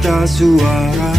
tanpa suara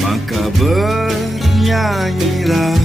Maka bernyanyilah.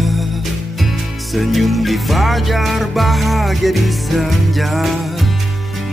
Senyum di fajar bahagia di senja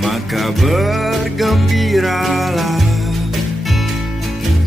Maka bergembiralah.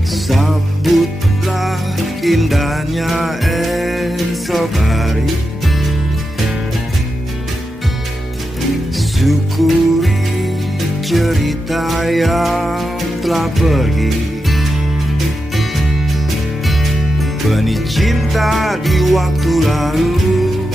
Sambutlah indahnya esok hari. Syukuri cerita yang telah pergi. Benih cinta di waktu lalu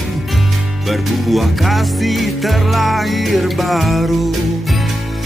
Berbuah kasih terlahir baru.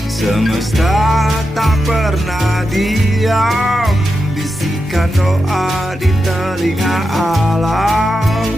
Semesta tak pernah diam Bisikan doa di telinga alam.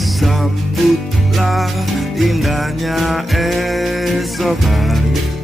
Sambutlah indahnya esok hari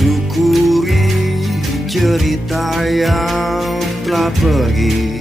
Syukuri cerita yang telah pergi.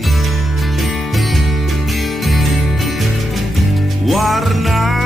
Warnai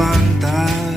pantai.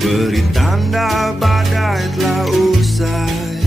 Beri tanda badai telah usai.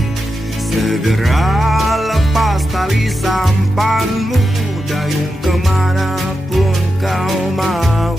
Segera lepas tali sampanmu Dayung ke mana pun kau mau.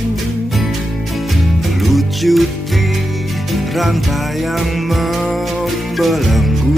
Lucuti rantai yang membelenggu.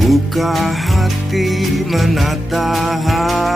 Buka hati menata hari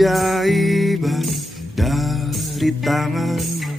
keajaiban dari tanganmu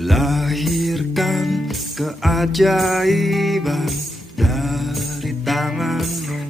Lahirkan keajaiban dari tanganmu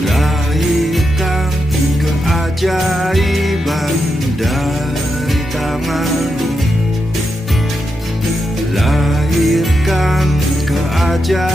Lahirkan keajaiban dari tanganmu Lahirkan keajaiban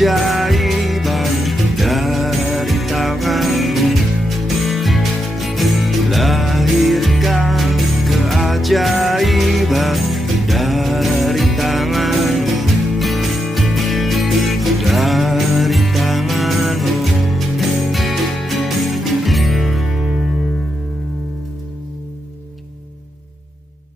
keajaiban